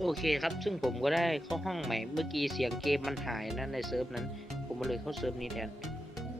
โอเคครับ ซึ่งผมก็ได้เข้าห้องใหม่ เมื่อกี้เสียงเกมมันหายนะในเซิร์ฟนั้น ผมก็เลยเข้าเซิร์ฟนี้แทน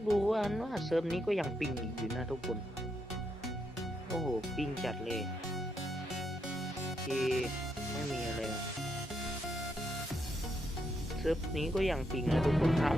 ดูว่าว่าเซิร์ฟนี้ก็ยังปิงอีกอยู่นะทุกคน โอ้โห ปิงจัดเลยเคไม่มีอะไรเซิร์ฟนี้ก็ยังปิงนะทุกคนครับ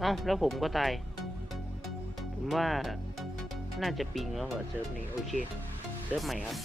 เอ้าแล้วผมก็ตาย ผมว่าน่าจะปิงแล้วเหรอเซิร์ฟนี้ โอเค เซิร์ฟใหม่ครับ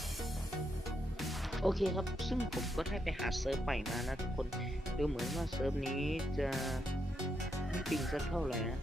โอเคครับ ซึ่งผมก็ได้ไปหาเซิร์ฟใหม่มานะทุกคน ดูเหมือนว่าเซิร์ฟนี้จะไม่ปิงสักเท่าไหร่นะ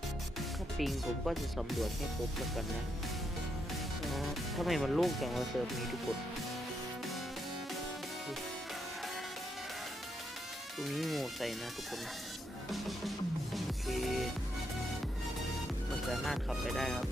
ถ้าปิงผมก็จะสำรวจให้ครบแล้วกันนะทำไมมันโล่งจังวะเซิร์ฟนี้ทุกคน ตรงนี้โง่ใส่นะทุกคน โอเค มันสามารถขับไปได้ครับ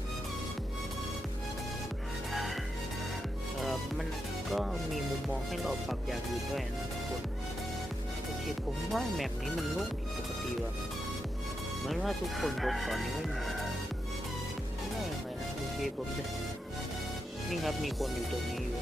เอ่อ มัน ก็มีมุมมองให้เราปรับอย่างอื่นด้วยนะทุกคนโอเคผมว่าแมปนี้มันโล่งผิดปกติว่ะเหมือนว่าทุกคนบนตอนนี้ไม่มีไม่ยังไงนะโอเคผมจะนี่ครับมีคนอยู่ตรงนี้อยู่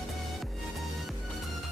โอเค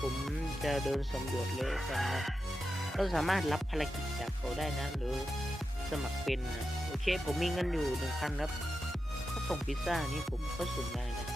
ผมจะเดินสำรวจเลยกันนะเราสามารถรับภารกิจจากเขาได้นะ หรือสมัครเป็นนะโอเค ผมมีเงินอยู่หนึ่งพันครับ ถ้าส่งพิซซ่านี่ผมก็ส่งได้นะ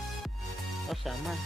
เราสามารถ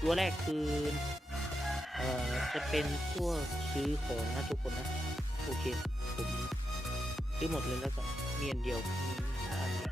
ตัวแรกคือเอ่อจะเป็นพวกซื้อของนะทุกคนนะโอเคผมซื้อหมดเลยแล้วกันมีอันเดียวมีอันนี้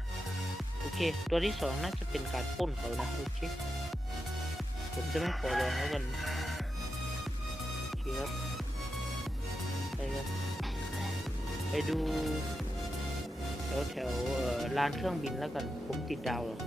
โอเค ตัวที่สองน่าจะเป็นการป้นเขานะโอเคผมจะไม่ขอลองแล้วกันโอเคครับไปกันไปดูแถวแถวลานเครื่องบินแล้วกันผมติดดาวเหรอ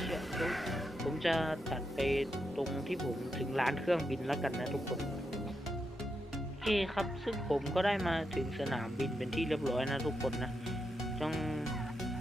เชี่ย ผมจะตัดไปตรงที่ผมถึงร้านเครื่องบินแล้วกันนะทุกคนโอเคครับซึ่งผมก็ได้มาถึงสนามบินเป็นที่เรียบร้อยนะทุกคนนะต้อง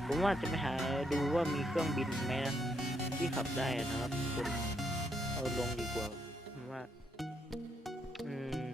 ผมว่าจะไปหาดูว่ามีเครื่องบินไหมนะที่ขับได้นะครับทุกคนเอาลงดีกว่าผมว่าอืม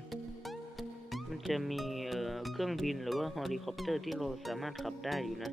มันจะมีเอ่อเครื่องบินหรือว่าเฮลิคอปเตอร์ที่เราสามารถขับได้อยู่นะ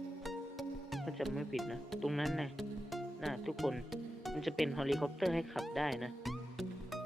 ถ้าจำไม่ผิดนะ ตรงนั้นนะน่ะทุกคน มันจะเป็นเฮลิคอปเตอร์ให้ขับได้นะ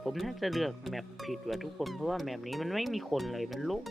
ผมน่าจะเลือกแมปผิดว่ะทุกคน เพราะว่าแมปนี้มันไม่มีคนเลย มันโล่ง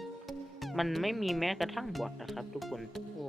มันไม่มีแม้กระทั่งบอทนะครับ ทุกคน โอ้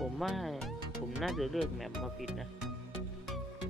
ผมว่าผมน่าจะเลือกแมปมาผิดนะ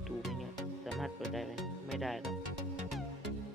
ดูไหมเนี่ย สามารถเปิดได้ไหมไม่ได้หรอก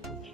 โอเค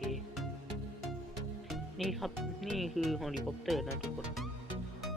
นี่ครับ นี่คือเฮลิคอปเตอร์นะทุกคน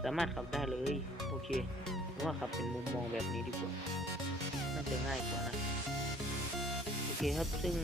สามารถขับได้เลย โอเคว่าขับเป็นมุมมองแบบนี้ดีกว่า น่าจะง่ายกว่านะ เคครับซึ่ง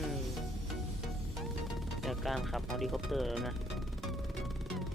จากการขับเฮลิคอปเตอร์แล้วนะ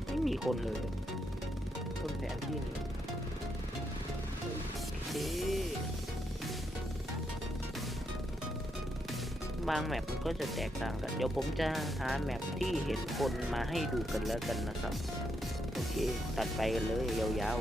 ไม่มีคนเลยคนแผนที่นี่โอเคบางแมปมันก็จะแตกต่างกัน เดี๋ยวผมจะหาแมปที่เห็นคนมาให้ดูกันแล้วกันนะครับ โอเค ตัดไปกันเลยยาว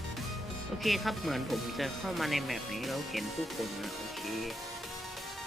ๆ โอเคครับเหมือนผมจะเข้ามาในแมปนี้แล้วเห็นผู้คนนะ โอเค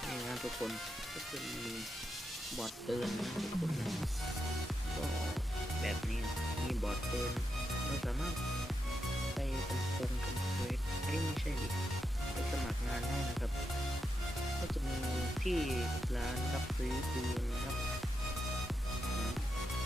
นี่นะทุกคนก็จะมีบอทเตือนนะทุกคนนะก็แบบนี้มีบอทเตือนเราสามารถไปทำโครงทำเวสเอ้ไม่ใช่ดิไปสมัครงานได้นะครับ ก็จะมีที่ร้านรับซื้อปืนครับ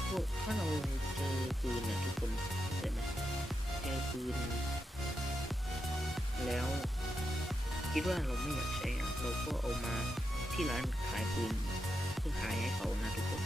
พวกถ้าเราเจอปืนเนี่ยทุกคนเข้าใจไหมเจอปืนแล้ว คิดว่าเราไม่อยากใช้เราก็เอามาที่ร้านขายปืนเพื่อขายให้เขานะทุกคน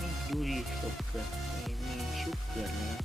นี่ดูดิศพเกิดมีมีชุบเกิดเลยนะ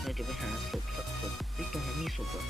เราจะไปหาศพสักศพเฮ้ยตรงนั้นมีศพเหรอ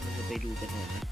เราจะไปดูกันหน่อยนะ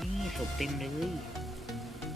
นี่ศพเต็มเลย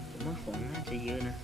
ผมว่าของน่าจะเยอะนะ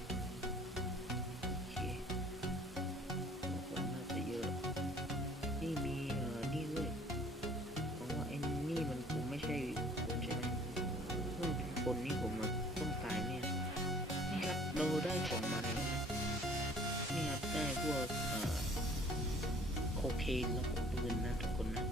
โคเคนแล้วก็ปืนนะทุกคนนะ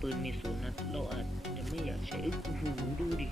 ปืนมีศูนย์นะเราอาจจะไม่อยากใช้อ้ยโอ้โหดูดิ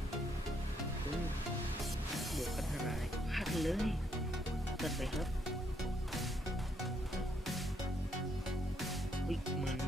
บวกพัฒนาพัดเลยกันไปครับอุ้ยเหมือน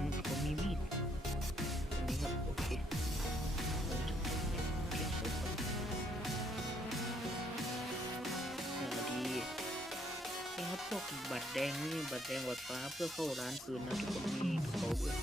แดงนี่บัตรแดงบัตรฟ้าเพื่อเข้าร้านปืนนะทุกคนมีกระเป๋าด้วย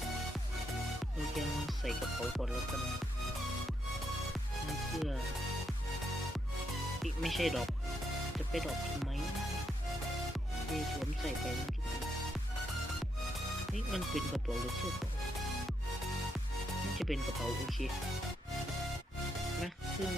เราจะใส่กระเป๋าก่อนแล้วกันนั่นเพื่อไม่ใช่ดอก จะไปดอกทำไมนี่สวมใส่ไปนะทุกคนนี่มันเป็นกระเป๋าหรือเสื้อเปล่าน่าจะเป็นกระเป๋าโอเคนะซึ่ง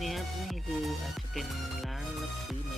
นี่ครับนี่คืออาจจะเป็นร้านรับซื้อไหม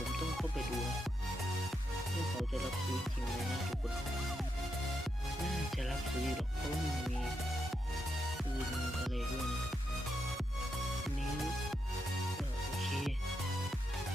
ผมต้องเข้าไปดูนะว่าเขาจะรับซื้อจริงไหมนะทุกคนน่าจะรับซื้อหรอกเพราะมันมีปืนอะไรด้วยนะอันนี้โอเค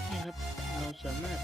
นี่ครับเราสามารถ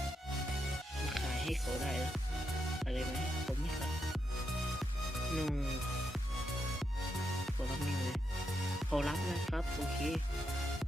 ขายให้เขาได้แล้วอะไรไหมผมไม่ขาย no เขารับนี่เลยเขารับนะครับ โอเค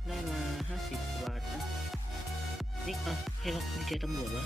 ได้มาห้าสิบบาทนะ นี่อะให้เราคุยใจตำรวจวะ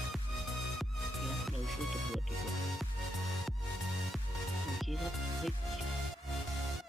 เดี๋ยวเราช่วยตำรวจดีกว่าโอเคครับเฮ้ย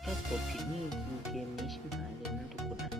ถ้ากดผิดนี่คือเกมนี้ชิบหายเลยนะทุกคนนะ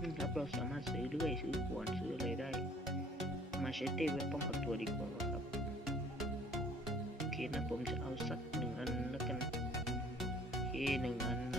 อืมครับเราสามารถซื้อเรื่อยซื้อขวานซื้ออะไรได้ มาใช้เต้ไว้ป้องกันตัวดีกว่าครับโอเคนะผมจะเอาสักหนึ่งอันแล้วกันโอเคหนึ่งอัน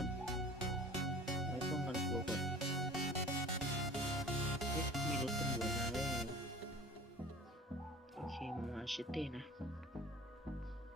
ชเต้นะ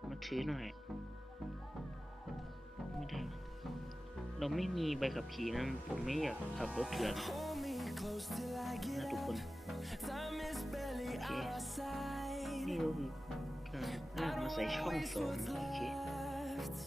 มาถือหน่อย ไม่ได้ เราไม่มีใบขับขี่นะ ผมไม่อยากขับรถเถื่อนนะทุกคนโอเคนี่ก็คือการลากมาใส่ช่องสองโอเค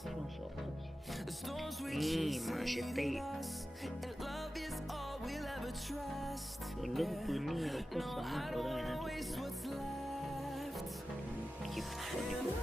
ช่องสองนี่มาเชเต้ส่วนเรื่องปืนนี่เราก็สามารถเอาได้นะทุกคน นะเก็บก่อนดีกว่า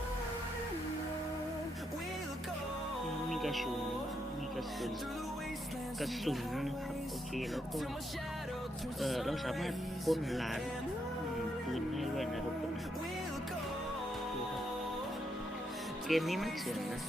มีกระสุนมีกระสุนกระสุนนะครับโอเคแล้วก็เออเราสามารถป้นร้านปืนได้ด้วยนะทุกคนเกมนี้มันเถื่อนนะ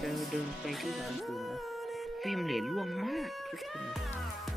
จะเดินไปที่ร้านปืนนะเฟรมเรทร่วงมากทุกคน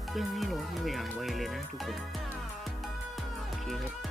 เครื่องนี้ร้อนไปอย่างไวเลยนะทุกคนโอเคครับ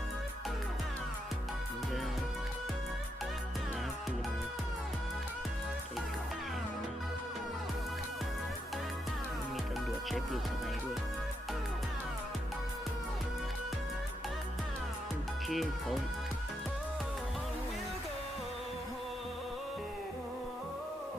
คผม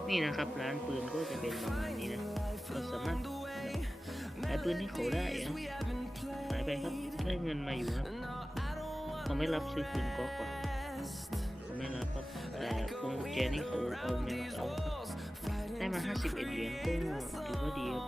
นี่นะครับร้านปืนก็จะเป็นประมาณนี้นะเราสามารถขายปืนให้เขาได้นะขายไปครับได้เงินมาอยู่ครับเขาไม่รับซื้อปืนก๊อกก่อนเขาไม่รับครับแต่พวงกุญแจนี่เขาเอาไม่รับเอาได้มา 51เหรียญก็ถือว่าดีครับ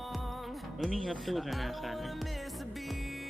แล้วนี่ครับตู้ธนาคารนะ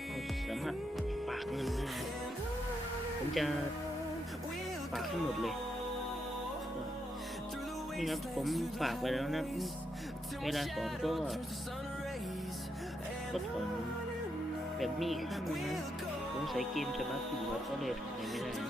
เราสามารถฝากเงินได้ ผมจะฝากให้งหมดเลยนี่ครับผมฝากไปแล้วนะ เวลาถอนก็ก็ถอนแบบมีข้างนะผมใส่เกมจะบักอยู่ครับก็เลยถอนไม่ได้นะ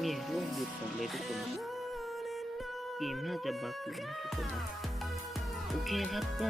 เนี่ยร่วงหยุดหมดเลยทุกคนเกมน่าจะบักอยู่นะทุกคนนะโอเคครับก็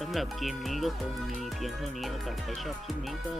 สำหรับเกมนี้ก็คงมีเพียงเท่านี้แล้วกันใครชอบคลิปนี้ก็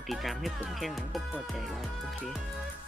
ดติดตามให้ผมแค่นั้นก็พอใจแล้วโอเค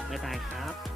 บ๊ายบายครับ